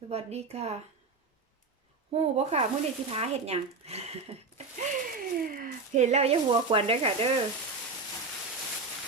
สวัสดีค่ะหูบ่ค่ะมื้อนี้สิพาเฮ็ดหยังเห็นแล้วอย่าหัวควนเด้อค่ะ เด้อ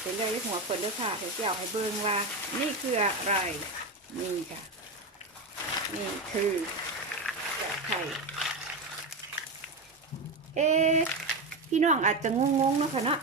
เห็นแล้วอย่าหัวควนเด้อค่ะเดี๋ยวจะเอาให้เบิ่งว่า นี่คืออะไร นี่ค่ะ นี่คือไข่เอ๊พี่น้องอาจจะงงๆเนาะค่ะเนาะ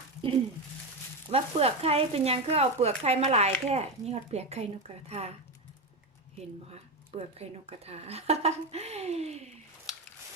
ว่าเปลือกไข่เป็นยังคือเอาเปลือกไข่มาหลายแท้นี่ค่ะเปลือกไข่นกกระทา เห็นบ่คะ เปลือกไข่นกกระทา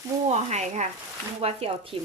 มั่วให้ค่ะมูว่าสิเอาทิม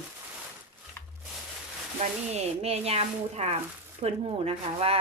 บัดนี้แม่ยามูถามเพิ่นฮู้นะคะ ว่า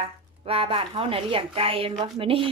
ว่าบ้านเฮาน่ะเลี้ยงไก่แม่นบ่มื้อนี้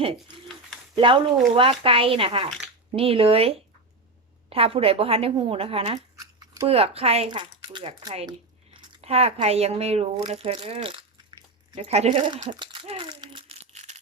แล้วรู้ว่าไก่นะคะนี่เลย ถ้าผู้ใดบ่ทันได้ฮู้นะคะนะเปลือกไข่ค่ะ เปลือกไข่นี่ถ้าใครยังไม่รู้นะคะเด้อนะคะเด้อ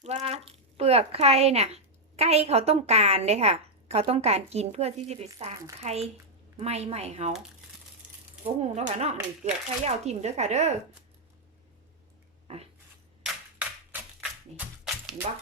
ว่าเปลือกไข่น่ะ ไก่เขาต้องการเลยค่ะ เขาต้องการกินเพื่อที่จะไปสร้างไข่ใหม่ๆเขาโอ้โหเนาะค่ะเนาะนี่เปลือไข่ยาวทิ่มเด้อค่ะเด้ออะนี่เห็นปะ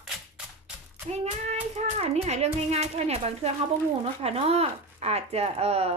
ง่ายๆค่ะนี่หาเรื่องง่ายๆแค่เนี่ยบางเทื่อเขาบ่ฮู้เนาะค่ะเนาะอาจจะเอ่อ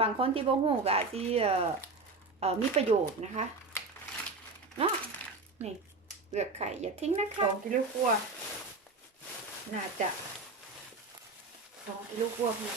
บางคนที่บ่ฮู้ก็อาจจะเอ่อเอ่อมีประโยชน์นะคะเนาะนี่เปลือกไข่อย่าทิ้งนะคะสองกิโลกว่า น่าจะสองกิโลกว่าพี่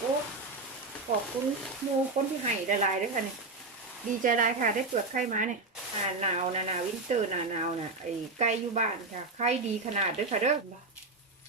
โอ้ขอบคุณมูคนที่ให้หลายด้วยค่ะเนี่ยดีใจลายค่ะ ได้เปลือกไข่มาเนี่ยหนาหนาวหนาหนาววินเตอร์หนาหนาวน่ะไอ้ไก่อยู่บ้านค่ะไข่ดีขนาดด้วยค่ะเด้อ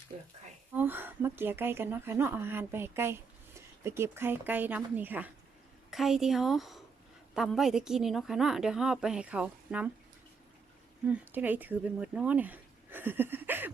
เปลือกไข่อ๋อมาเกี่ยไก่กันเนาะค่ะเนาะอาหารไปให้ไก่ไปเก็บไข่ไก่น้ำนี่ค่ะไข่ที่เขาตำไว้ตะกี้นี่เนาะค่ะเนาะเดี๋ยวเขาเอาไปให้เขาน้ำอืมจังไรถือไปหมดเนาะเนี่ย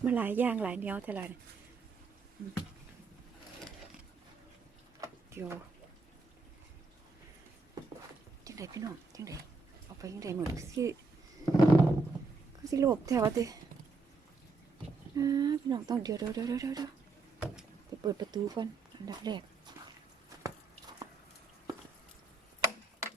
มาหลายอย่างหลายแนวเท่าไหร่เนี่ยอืมเดี๋ยวจังไดพี่น้องจังไดเอาไปจังไดเหมือนสิก็สิโลบแถวติอ่าพี่น้องต้องเดี๋ยวเดี๋ยวเดี๋ยวเดี๋ยวเดี๋ยวเดี๋ยวไปเปิดประตูก่อนอันดับแรก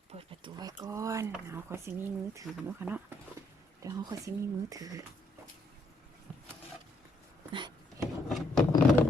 เปิดประตูไว้ก่อนเอาค่อยสิมีมือถือเนาะค่ะเนาะเดี๋ยวเขาค่อยสิมีมือถือ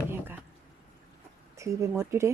เรียงกะ ถือไปหมดอยู่เด้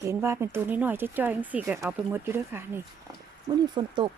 เห็นว่าเป็นตัวน้อยๆจ้อยๆจังสิก็เอาไปหมดอยู่ด้วยค่ะ นี่เมื่อนี้ฝนตก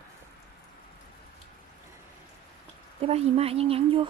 แต่ว่าหิมะยังยังอยู่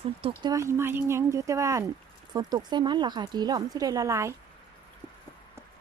ฝนตกแต่ว่าหิมะยังยังอยู่แต่ว่าฝนตกใส่มันล่ะค่ะ ดีแล้วมันจะได้ละลาย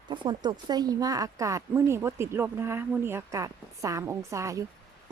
ถ้าฝนตกใส่หิมะอากาศเมื้อนี้ว่าติดลบนะคะเมื้อนี้อากาศสามองศาอยู่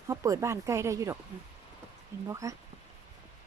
เขาเปิดบ้านใกล้ได้อยู่ดอก เห็นบ่คะ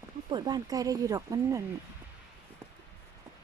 เขาเปิดบ้านใกล้ได้อยู่ดอกมันนั่น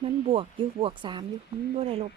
มันบวกอยู่บวกสามอยู่มันบ่ได้ลบ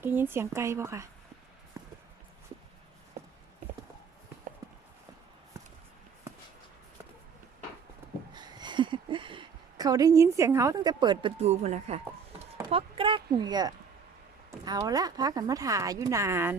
ได้ยินเสียงไก่ป่ะค่ะ เขาได้ยินเสียงเขาตั้งแต่เปิดประตูพุ่นนะค่ะเพราะแกรกเนี่ยเอาละพากันมาถ่ายอยู่นาน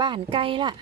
บ้านไกลละ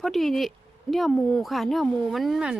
พอดีนี่ เนื้อหมูค่ะ เนื้อหมูมันมัน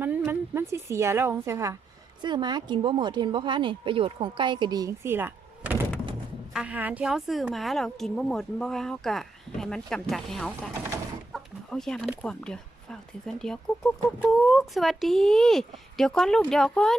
มันมันมันสิเสียแล้วองเสียค่ะ ซื้อมากินบ่หมดเห็นบ่คะนี่ประโยชน์ของไก่ก็ดีจังซี่ล่ะ อาหารที่เฮาซื้อมาเรากินบ่หมดบ่คะเฮาก็ให้มันกำจัดให้เฮาซะโอ้ยามันขวมเดี๋ยวเฝ้าถือกันเดี๋ยวกุ๊กกุ๊กกุ๊กกุ๊กสวัสดี เดี๋ยวก่อนลูกเดี๋ยวก่อน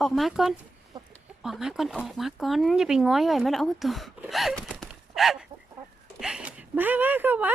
ออกมาก่อน ออกมาก่อนออกมาก่อนอย่าไปง้อยไว้มาแล้วเอาตัว มามาเข้ามา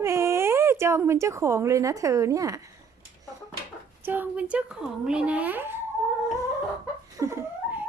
แหมจองเป็นเจ้าของเลยนะเธอเนี่ย จองเป็นเจ้าของเลยนะ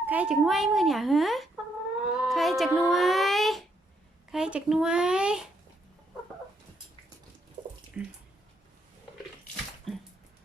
ใครจากหน่วยมือเนี่ยฮะใครจากหน่วย ใครจากหน่วย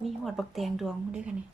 มีหอดบักแตงดองด้วยค่ะนี่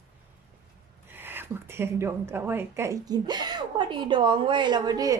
บักแตงดองก็ไว้ไก่กิน พอดีดองไว้แล้ววันนี้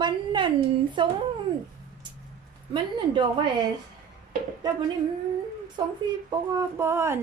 มันนั่นทรง มันนั่นดองไว้แล้ววันนี้มันทรงที่บอกว่าบอน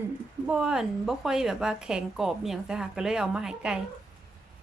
บอนบ่ค่อยแบบว่าแข็งกรอบอย่างซะค่ะก็เลยเอามาให้ไก่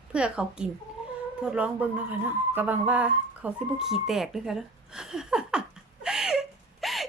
เพื่อเขากิน ทดลองเบิ่งเนาะค่ะเนาะก็หวังว่าเขาสิบ่ขี้แตกด้วยค่ะเนาะ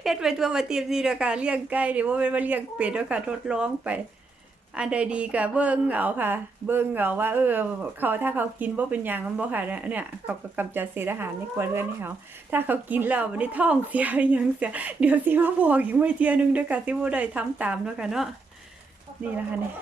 เฮ็ดไปตัวมาเตรียมสิเด้อค่ะเลี้ยงไก่นี่บ่แม่นว่าเลี้ยงเป็ดเด้อค่ะทดลองไป อันใดดีก็เบิ่งเอาค่ะ เบิ่งเอาว่า เออ เขาถ้าเขากินบ่เป็นหยังมันบ่ค่ะเนี่ยเขาก็กำจัดเศษอาหารในครัวเรือนให้เขาถ้าเขากินแล้วบ่ได้ท้องเสียอิหยังเสียเดี๋ยวสิมาบอกอีกไม่เทียหนึงด้อค่ะสิบ่ได้ทำตามเนาะค่ะเนาะนี่นะคะเนี่ย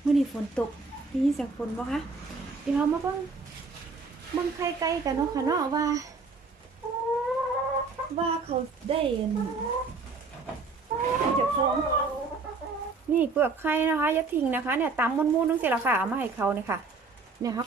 เมื้อนี้ฝนตกนเสียงฝนบ่คะเดี๋ยวมาเบิ่งเบิ่งไข่ไก่กันเนาะค่ะเนาะว่า ว่าเขาได้อันได้จากฟอง นี่เปลือกไข่นะคะอย่าทิ้งนะคะเนี่ยตำมุนๆนึงเสิละค่ะเอามาให้เขาเนี่ยค่ะ เนี่ยครับ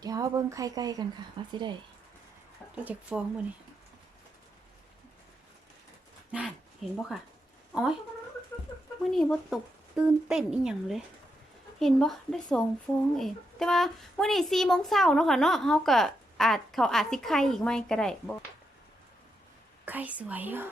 เดี๋ยวเบิ้งไข่ไก่กันค่ะว่าสิได้ได้จากฟองมานี่นั่นเห็นบ่ค่ะอ๋อยมื่อนี้บ่ตกตื่นเต้นอีหยังเลย เห็นบ่ได้สองฟองเอง แต่ว่ามื่อนี้สี่โมงเช้าเนาะค่ะเนาะเขาก็อาจเขาอาจสิไข่อีกไหมก็ได้บ่ ไข่สวยอะ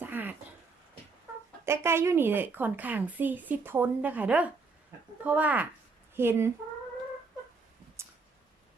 สะอาด แต่ไก่อยู่นี่ค่อนข้างสิสิทนเด้อค่ะเด้อเพราะว่าเห็น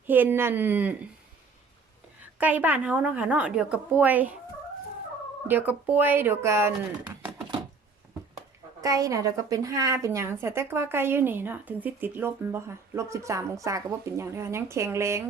เห็นนั่นไก่บ้านเฮาเนาะค่ะเนาะเดี๋ยวก็ป่วย เดี๋ยวก็ป่วยเดี๋ยวกันไก่นะเดี๋ยวก็เป็นห้าเป็นหยังแต่แต่ว่าไก่อยู่นี่เนาะถึงสิติดลบม่นบ่ค่ะลบสิบสามองศาก็บ่เป็นหยังเด้อค่ะยังแข็งแรง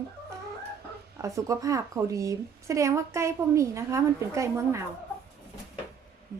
สุขภาพเขาดี แสดงว่าไก่พวกนี้นะคะ มันเป็นไก่เมืองหนาว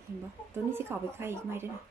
เห็นปะตัวนี้สิเขาไปไข่อีกไหมด้วยนะ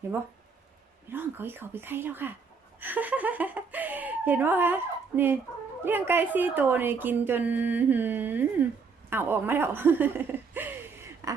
เห็นปะพี่น้องเขาอีกเขาไปไข่แล้วค่ะ เห็นปะคะนี่เลี้ยงไก่สี่โตเนี่ยกินจนเอาออกมาแล้วอะ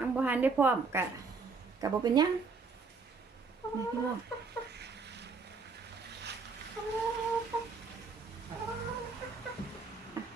อังบฮันได้พร้อมกะกะบเป็นยังนี่พี่น้อง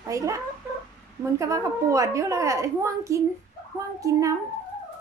ไป อีกละเหมือนกับว่าเขาปวดเยอะเลยอะห่วงกินห่วงกินน้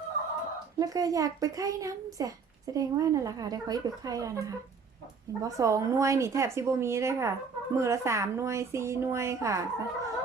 ำแล้วก็อยากไปไข่น้ำเสียแสดงว่านั่นแหละค่ะได้เขาไปไข่แล้วนะคะเห็นว่าสองหน่วยนี่แทบซิโบมีเลยค่ะ มือละสามหน่วยสี่หน่วยค่ะ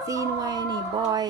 สี่หน่วยนี่บอย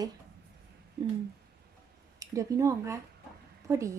อืม เดี๋ยวพี่น้องคะพอดี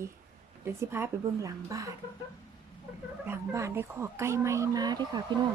เดี๋ยวสิพาไปเบื้องหลังบ้าน หลังบ้านได้ขอไก่ไม้มาด้วยค่ะ พี่น้อง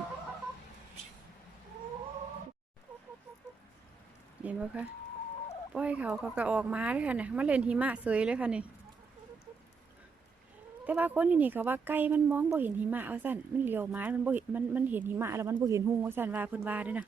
เห็นไหมคะปล่อยเขาเขาก็ออกมาเลยค่ะเนี่ยมาเล่นหิมะเสยเลยค่ะนี่ แต่ว่าคนที่นี่เขาว่าไก่มันมองบ่เห็นหิมะว่าสั่นมันเหลียวมามันบ่เห็นมันมันเห็นหิมะแล้วมันบ่เห็นหุงว่าสั่นว่าเพิ่นว่าด้วยนะ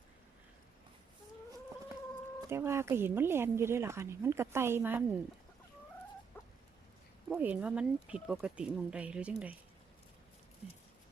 แต่ว่าก็เห็นมันแลนอยู่ด้วยล่ะค่ะนี่มันกระไตมามันบ่เห็นว่ามันผิดปกติมองใดหรือจังใด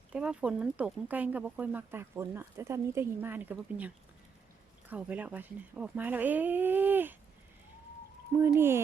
แต่ว่าฝนมันตกไก่มันก็บ่ค่อยมักตากฝนเนาะแต่ถ้ามีแต่หิมะนี่ก็บ่เป็นหยัง เข้าไปแล้วว่าใช่ไหมออกมาแล้วเอ๊ะมือนี่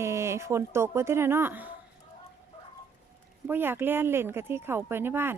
ฝนตกว่าที่น่ะเนาะบ่อยากเล่นเล่นกับที่เข้าไปในบ้าน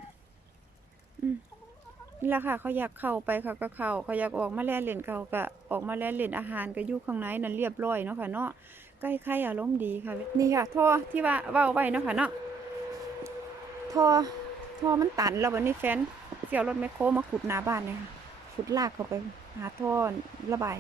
อืมนี่แหละค่ะ เขาอยากเข้าไปเขาก็เข้าเขาอยากออกมาเล่นเล่นเขาก็ออกมาเล่นเล่นอาหารก็อยู่ข้างในนั่นเรียบร้อยเนาะค่ะเนาะใกล้ใครอารมณ์ดีค่ะ นี่ค่ะท่อที่ว่าเว้าไว้เนาะค่ะเนาะท่อท่อมันตันแล้ววันนี้แฟนเสี่ยวรถแมคโครมาขุดหน้าบ้านเลยค่ะ ขุดลากเข้าไป หาท่อระบาย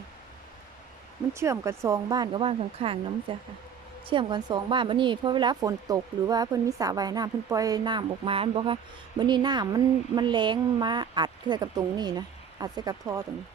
มันเชื่อมกับสองบ้านกับบ้านข้างๆน้ำจ้ะค่ะ เชื่อมกันสองบ้านบันนี้เพราะเวลาฝนตกหรือว่าเพิ่นมีสระว่ายน้ำเพิ่นปล่อยน้ำออกมาบอกค่ะบันนี้น้ำมันมันแรงมาอัดใส่กับตรงนี้นะอัดใส่กับท่อตรงนี้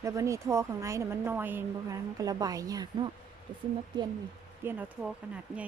แล้วบันนี้ท่อข้างในน่ะมันน้อยบอกค่ะมันก็ระบายยากเนาะเดี๋ยวซื้อมาเปลี่ยนเปลี่ยนเอาท่อขนาดใหญ่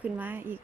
ขึ้นมาอีก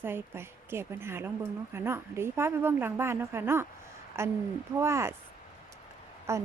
ใส่ไปแก้ปัญหาลองเบิ่งเนาะค่ะเนาะเดี๋ยวพาไปเบิ่งหลังบ้านเนาะค่ะเนาะ อันเพราะว่าอัน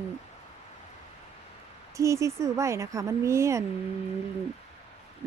ที่ที่ซื้อไว้นะคะ มันมีอัน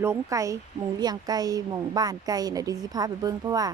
หลงไก่หมองเลี้ยงไก่หมองบ้านไก่น่ะเดิสิพาไปเบิ่งเพราะว่า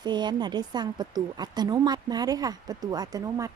แฟนน่ะได้สั่งประตูอัตโนมัติมาด้อค่ะ ประตูอัตโนมัติ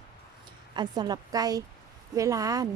อันสำหรับไก่เวลาอัน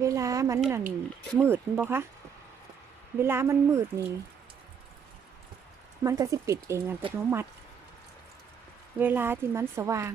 เวลามันนั่นมืดแม่นบ่คะเวลามันมืดนี่ มันก็สิปิดเองอัตโนมัติ เวลาที่มันสว่าง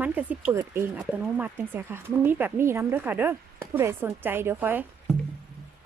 มันก็สิเปิดเองอัตโนมัติจังซี่ค่ะ มันมีแบบนี้นำเด้อค่ะ เด้อผู้ใดสนใจเดี๋ยวค่อย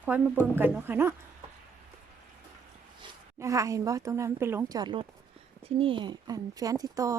ค่อยมาเบิ่งกันเนาะค่ะเนาะนะคะเห็นบ่ตรงนั้นเป็นโรงจอดรถที่นี่อันแฟนที่ต่อ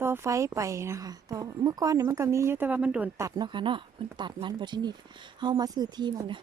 ต่อไฟไปนะคะต่อเมื่อก่อนเนี่ยมันก็มีอยู่แต่ว่ามันโดนตัดเนาะค่ะเนาะมันตัดมันบ่ที่นี่เฮามาซื้อที่มองนะ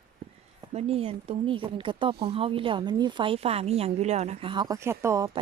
บัดนี้ตรงนี้ก็เป็นกระต๊อบของเฮาอยู่แล้ว มันมีไฟฟ้ามีหยังอยู่แล้วนะคะเฮาก็แค่ต่อไป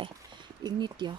อีกนิดเดียว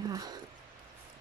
นะคะ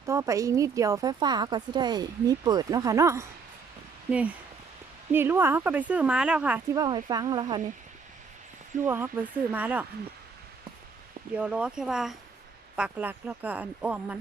ต่อไปอีกนิดเดียวไฟฟ้าก็สิได้มีเปิดเนาะค่ะเนาะนี่ นี่รั่วเขาก็ไปซื้อมาแล้วค่ะ ที่ว่าให้ฟังแล้วค่ะนี่รั่วเขาก็ไปซื้อมาแล้ว เดี๋ยวรอแค่ว่าปักหลักแล้วก็อ้อมมัน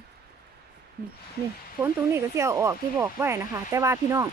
นี่นี่พ้นตรงนี้ก็เสียวออกที่บอกไว้นะคะ แต่ว่าพี่น้อง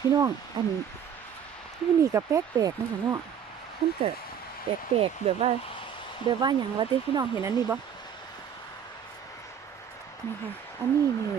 พี่น้อง อันที่นี่กับแปลกๆนะคะเนาะมันเกิดแปลกๆแบบว่าแบบว่าอย่างว่าที่พี่น้องเห็นอันนี้บ่ นะคะอันนี้นี่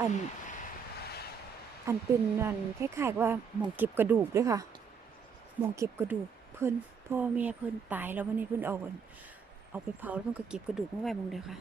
อัน อันเป็นอันคล้ายๆว่าหมองเก็บกระดูกด้วยค่ะหมองเก็บกระดูกเพิ่นพ่อแม่เพิ่นตายแล้ววันนี้เพิ่นเอาอันเอาไปเผาแล้วเพิ่นก็เก็บกระดูกมาไว้มองเดียวค่ะ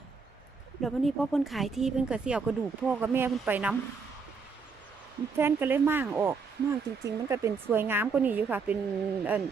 แล้ววันนี้พ่อเพิ่นขายที่เพิ่นก็เสิเอากระดูกพ่อกับแม่เพิ่นไปน้ำแฟนก็เลยมั่งออกมั่งจริง ๆ มันก็เป็นสวยงามกว่านี้อยู่ค่ะ เป็นเอัน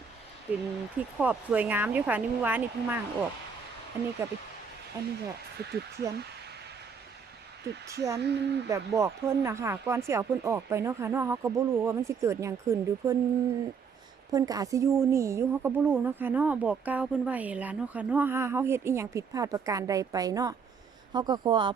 เป็นที่ครอบสวยงามอยู่ค่ะนี่เมื่อวานนี่เพิ่งมั่งออก อันนี้ก็ไป อันนี้ก็ไปจุดเทียน จุดเทียนแบบบอกเพิ่อนนะคะก่อนเสิเอาเพิ่อนออกไปเนาะค่ะเนาะเขาก็บ่รู้ว่ามันสิเกิดหยังขึ้นหรือเพิ่อนเพิ่อนก็อาจสิอยู่หนีอยู่เขาก็บ่รู้เนาะค่ะเนาะบอกกล่าวเพิ่อนไว้ล่ะเนาะค่ะเนาะถ้าเฮาเฮ็ดอีหยังผิดพลาดประการใดไปเนาะเขาก็ขออ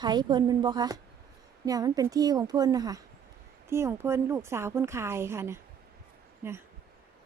ภัยเพิ่อนมันบ่คะเนี่ยมันเป็นที่ของเพิ่อนนะคะที่ของเพิ่อนลูกสาวเพิ่อนขายค่ะเนี่ยเนี่ย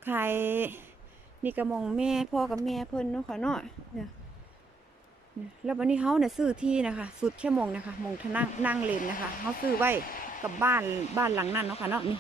ขายนี่ก็หมองแม่พ่อกับแม่เพิ่อนเนาะค่ะเนาะเนี่ย แล้ววันนี้เขาเนี่ยซื้อที่นะคะ สุดแค่มงนะคะมงทนั่งนั่งเลนนะคะเขาซื้อไว้กับบ้านบ้านหลังนั้นเนาะค่ะเนาะนี่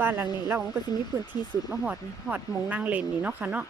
บ้านหลังนี้เราก็จะมีพื้นที่สุดมาหอดนี่หอดมงนั่งเลนนี่เนาะค่ะเนาะ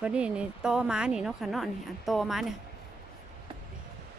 วันนี้นี่ตอม้านี่เนาะค่ะเนาะนี่อันตอม้าเนี่ย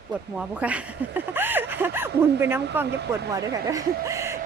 ปวดหัวปุ๊ค่ะมุนไปน้ำกล้องจะปวดหัวด้วยค่ะเด้อ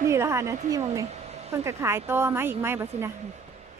นี่แหละค่ะนะที่มงนี่เพิ่งก็ขายตอม้าอีกไหมบัสินะ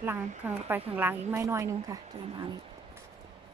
หลังข้างไปข้างหลังอีกไหมน้อยนึงค่ะจะมาอีก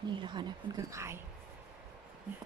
นี่แหละค่ะนะเพิ่งก็ขาย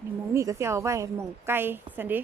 นี่มองนี่ก็เสิเอาไว้มองไก่สันดิ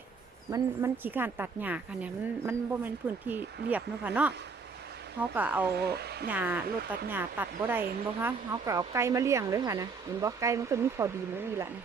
มันมันขี้ขานตัดหญ้าค่ะเนี่ยมันมันบ่แม่นพื้นที่เรียบเนาะค่ะเนาะเขาก็เอาหญ้ารถตัดหญ้าตัดบ่ได้เห็นบ่คะเขาก็เอาไก่มาเลี้ยงเลยค่ะนะเห็นบ่ไก่มันก็มีข้อดีมันนี่แหละนะ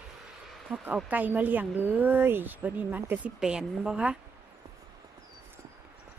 เขาก็เอาไก่มาเลี้ยงเลยบัดนี้มันก็สิแปนบ่คะ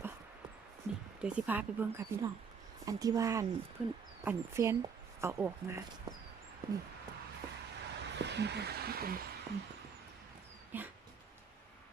อะนี่เดี๋ยวสิพาไปเบิ่งค่ะพี่น้องอันที่บ้านเพิ่นอันแฟนเอาออกมานี่นี่ค่ะนี่ เนี่ย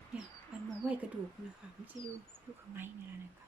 เนี่ยมันมองไว้กระดูกนะคะมันจะอยู่อยู่ข้างในนี่แหละนะคะ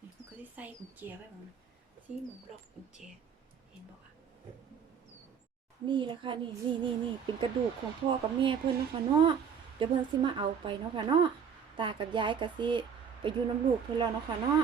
นี่มันก็ได้ใส่กุญแจไว้ของมันที่หมองล็อกกุญแจเห็นบอกคะนี่แหละค่ะนี่นี่นี่นี่เป็นกระดูกของพ่อกับแม่เพื่อนเนาะคะเนาะเดี๋ยวเพื่อนสิมาเอาไปเนาะค่ะเนาะตากับยายก็สิไปอยู่น้ำลูกเพื่อนแล้วเนาะค่ะเนาะ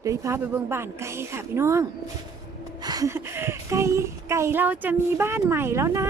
เดี๋ยวพาไปเบิ่งบ้านไก่ค่ะพี่น้อง ไก่ ไก่เราจะมีบ้านใหม่แล้วนะ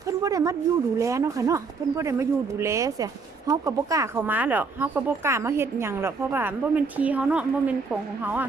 เพิ่นบ่ได้มาอยู่ดูแลเนาะค่ะเนาะ เพิ่นบ่ได้มาอยู่ดูแลเสียเฮาก็บ่กล้าเข้ามาแล้วเฮาก็บ่กล้ามาเฮ็ดหยังแล้วเพราะว่ามันบ่แม่นทีเฮาเนาะมันบ่แม่นของของเฮาอะ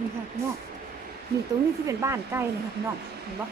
นี่ค่ะพี่น้องนี่ตรงนี้ที่เป็นบ้านไก่นี่ค่ะพี่น้องเห็นบ่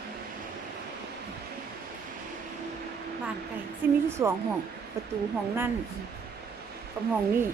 บ้านไก่สิมีที่สองห้องประตูห้องนั่น กับห้องนี่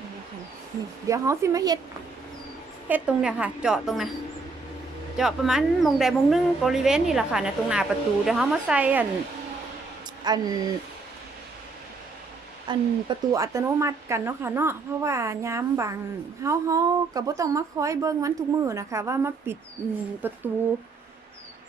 นี่แหละค่ะเดี๋ยวเขาสิมาเฮ็ดเฮ็ดตรงเนี้ยค่ะ เจาะตรงน่ะเจาะประมาณมงใดมงหนึงบริเวณนี่แหละค่ะนะตรงหน้าประตูเดี๋ยวเขามาใส่อันอัน อันประตูอัตโนมัติกันเนาะค่ะเนาะเพราะว่ายามบางเฮาเฮาก็บ่ต้องมาคอยเบิ่งมันทุกมือนะคะ ว่ามาปิดประตู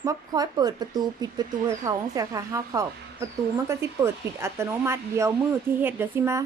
มาคอยเปิดประตูปิดประตูให้เขาจังซี่ค่ะเฮาเขาประตูมันก็สิเปิดปิดอัตโนมัติเดียวมือที่เฮ็ดเดี๋ยวสิมา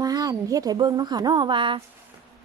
มาหั่นเฮ็ดให้เบิ่งเนาะค่ะนาะว่า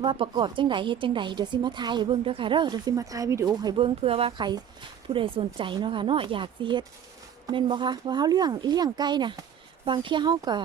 ว่าประกอบจังใดเฮ็ดจังใดเดี๋ยวสิมาถ่ายให้เบิ่งเด้อค่ะเด้อเดี๋ยวสิมาถ่ายวิดีโอให้เบิ่งเพื่อว่าใครผู้ใดสนใจเนาะค่ะเนาะอยากสิเฮ็ดแม่นบ่คะว่าเฮาเลี้ยงเลี้ยงไก่น่ะ บางเที่ยเฮาก็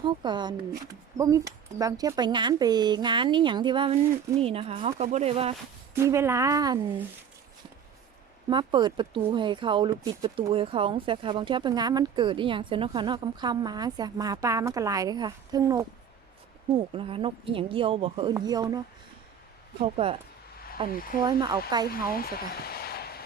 เฮาก็บ่มีบางเที่ยไปงานไปงานนี่หยังที่ว่ามันนี่นะคะเฮาก็บ่ได้ว่ามีเวลาอัน มาเปิดประตูให้เขาหรือปิดประตูให้เขาเสียค่ะบางทีเป็นงานมันเกิดอีหยังเสียนาะค่ะเนาะค่ำมาเสียหมาป่ามันก็หลายเลยค่ะทั้งนกหูกนะคะ นกอีหยังเยี่ยวบอกเขาเอินเยี่ยวเนาะเขาก็อันค่อยมาเอาไก่เฮาเสียค่ะ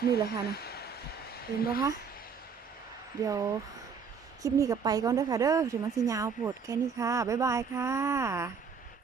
นี่แหละค่ะนะเห็นบ่คะเดี๋ยวคลิปนี้ก็ไปก่อนเด้อค่ะเด้อถึงมันสิยาวโพดแค่นี้ค่ะบ๊ายบายค่ะ